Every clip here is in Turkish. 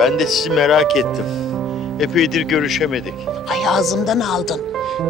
Ben de sizi merak ettim. Epeydir görüşemedik. Ay ağzımdan aldın.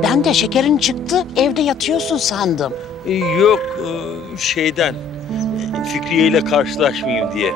Ben de şekerin çıktı, evde yatıyorsun sandım. Ee, Yok e, şeyden. e, Fikriye ile karşılaşmayayım diye.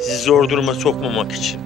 Sizi zor duruma sokmamak için.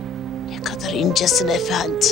Ne kadar incesin efendi.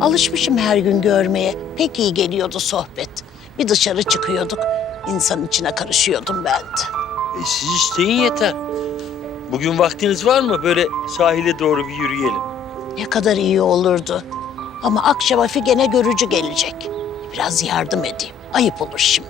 Alışmışım her gün görmeye. Pek iyi geliyordu sohbet. Bir dışarı çıkıyorduk. İnsanın içine karışıyordum ben de. E, siz isteyin yeter. Bugün vaktiniz var mı? Böyle sahile doğru bir yürüyelim. Ne kadar iyi olurdu. Ama akşama Figen'e görücü gelecek. Biraz yardım edeyim. Ayıp olur şimdi.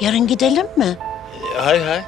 Yarın gidelim mi? Hay hay.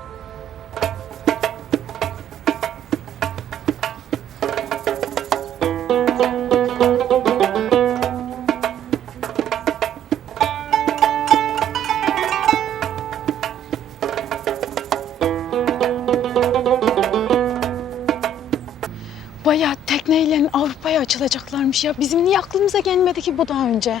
Bayağı tekneyle Avrupa'ya açılacaklarmış ya. Bizim niye aklımıza gelmedi ki bu daha önce?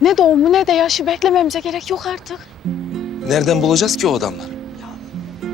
Ne doğumu ne de yaşı beklememize gerek yok artık. Nereden bulacağız ki o adamları?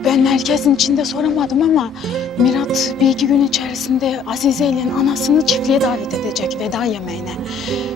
Ben herkesin içinde soramadım ama Mirat bir iki gün içerisinde Azize ile anasını çiftliğe davet edecek veda yemeğine.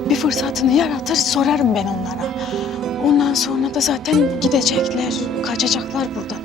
Bir fırsatını yaratır sorarım ben onlara. Ondan sonra da zaten gidecekler, kaçacaklar buradan.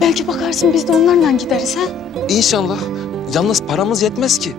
Belki bakarsın biz de onlarla gideriz ha? İnşallah. Yalnız paramız yetmez ki.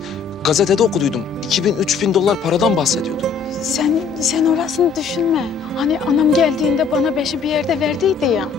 Gazetede okuduydum. 2000-3000 dolar paradan bahsediyordu. Sen sen orasını düşünme. Hani anam geldiğinde bana beşi bir yerde verdiydi ya.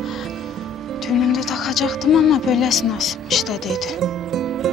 Düğününde takacaktım ama böylesi nasipmiş dediydi.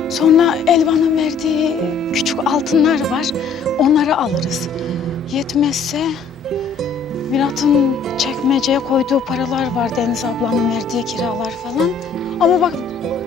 Sonra Elvan'ın verdiği küçük altınlar var. Onları alırız. Yetmezse Mirat'ın çekmeceye koyduğu paralar var. Deniz ablanın verdiği kiralar falan. Ama bak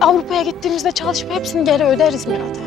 Avrupa'ya gittiğimizde çalışıp hepsini geri öderiz Mirat'a. ha?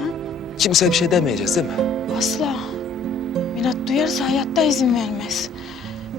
Kimseye bir şey demeyeceğiz değil mi? Asla. Mirat duyarsa hayatta izin vermez.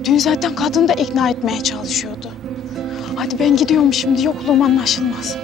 Dün zaten kadın da ikna etmeye çalışıyordu. Hadi ben gidiyorum şimdi yokluğum anlaşılmaz.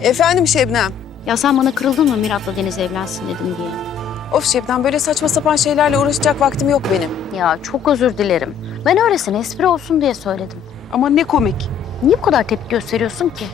Efendim Şebnem. Ya sen bana kırıldın mı Mirat'la Deniz evlensin dedim diye? Of Şebnem böyle saçma sapan şeylerle uğraşacak vaktim yok benim. Ya çok özür dilerim. Ben öylesine espri olsun diye söyledim. Ama ne komik. Niye bu kadar tepki gösteriyorsun ki?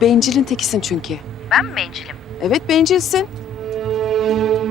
Bencilin tekisin çünkü. Ben mi bencilim? Evet bencilsin.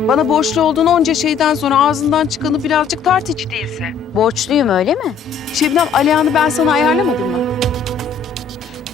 Bana borçlu olduğun onca şeyden sonra ağzından çıkanı birazcık tart hiç değilse. Borçluyum öyle mi? Şebnem Alihan'ı ben sana ayarlamadım mı?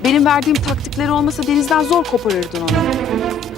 Benim verdiğim taktikleri olmasa denizden zor koparırdın onu.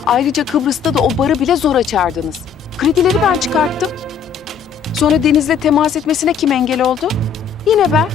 Ayrıca Kıbrıs'ta da o barı bile zor açardınız. Kredileri ben çıkarttım. Sonra denizle temas etmesine kim engel oldu? Yine ben.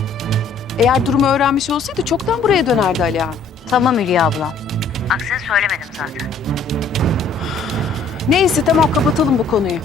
Eğer durumu öğrenmiş olsaydı çoktan buraya dönerdi Alihan. Tamam Hülya abla. Aksini söylemedim zaten. Neyse tamam kapatalım bu konuyu.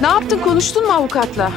Ne yaptın konuştun mu avukatla?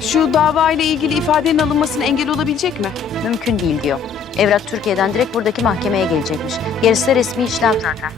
Şu dava ile ilgili ifadenin alınmasına engel olabilecek mi? Mümkün değil diyor. Evrak Türkiye'den direkt buradaki mahkemeye gelecekmiş. Gerisi de resmi işlem zaten.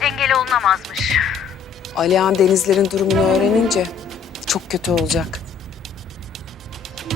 Engel olunamazmış. Alihan Denizler'in durumunu öğrenince çok kötü olacak.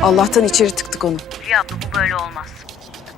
Allah'tan içeri tıktık onu. Hülya abla bu böyle olmaz.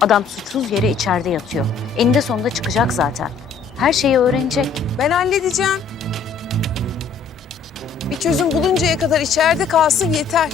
Adam suçsuz yere içeride yatıyor. Eninde sonunda çıkacak zaten. Her şeyi öğrenecek. Ben halledeceğim. Bir çözüm buluncaya kadar içeride kalsın yeter.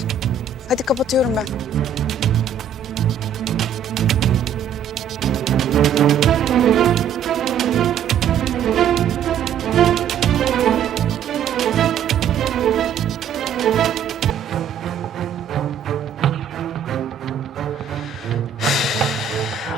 Hadi kapatıyorum ben.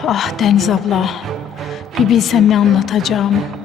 Ah Deniz abla. Bir bilsen ne anlatacağımı.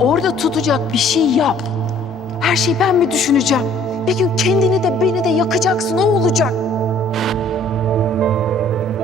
Orada tutacak bir şey yap. Her şeyi ben mi düşüneceğim? Bir gün kendini de beni de yakacaksın o olacak.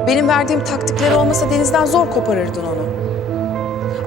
Benim verdiğim taktikleri olmasa denizden zor koparırdın onu.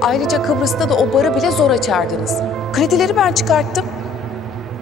Ayrıca Kıbrıs'ta da o barı bile zor açardınız. Kredileri ben çıkarttım.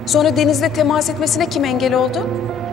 Sonra denizle temas etmesine kim engel oldu?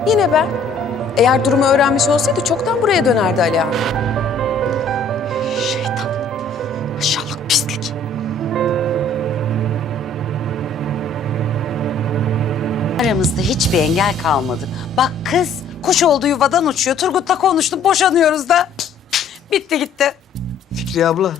Yine ben. Eğer durumu öğrenmiş olsaydı çoktan buraya dönerdi Alihan. Şeytan. Aramızda hiçbir engel kalmadı. Bak kız kuş oldu yuvadan uçuyor. Turgut'la konuştum boşanıyoruz da. Bitti gitti. Fikriye abla.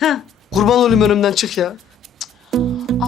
Ha. Kurban olayım önümden çık ya.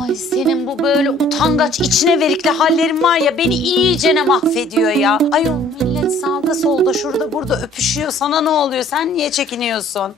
Ay senin bu böyle utangaç içine verikli hallerin var ya beni iyicene mahvediyor ya. Ay o millet sağda solda şurada burada öpüşüyor. Sana ne oluyor? Sen niye çekiniyorsun?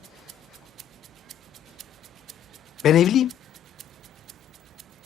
Ben evliyim.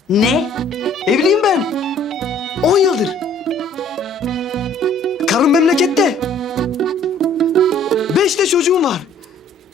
Ne? Evliyim ben. 10 yıldır. Karım memlekette. Beş de çocuğum var.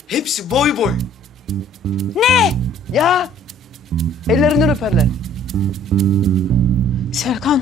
Hepsi boy boy. Ne? Ya. Ellerinden öperler. Serkan,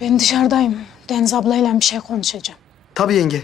ben dışarıdayım. Deniz ablayla bir şey konuşacağım. Tabii yenge.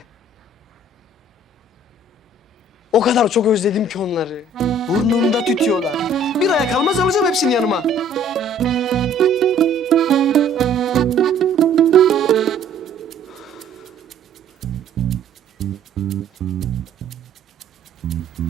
O kadar çok özledim ki onları. Burnumda tütüyorlar. Bir aya kalmaz alacağım hepsini yanıma. Gel.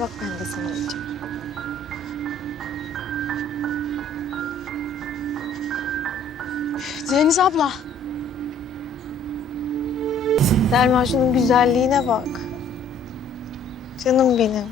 Bak ben de sana olacağım. Deniz abla, Selma şunun güzelliğine bak. Canım benim.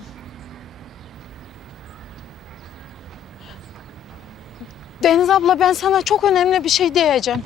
Deniz abla ben sana çok önemli bir şey diyeceğim.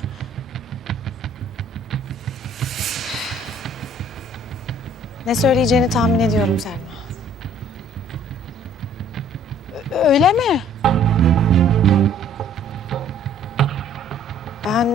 Ne söyleyeceğini tahmin ediyorum Selma. Öyle mi? Ben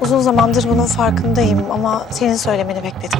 uzun zamandır bunun farkındayım ama senin söylemeni bekledim.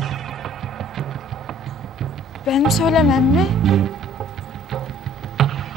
Benim söylemem mi?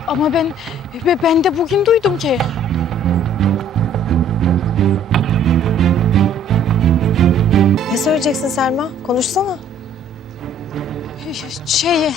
Ama ben be- ben de bugün duydum ki. Ne söyleyeceksin Selma? Konuşsana. Şeyi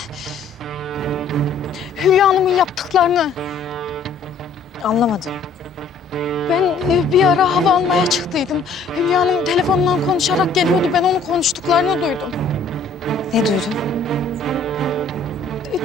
Hülya Hanım'ın yaptıklarını Anlamadım. ben e, bir ara hava almaya çıktıydım. Hülya Hanım telefonla konuşarak geliyordu. Ben onun konuştuklarını duydum. Ne duydun?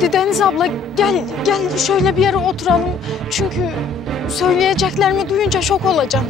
De- Deniz abla gel gel şöyle bir yere oturalım. Çünkü söyleyeceklerimi duyunca şok olacaksın.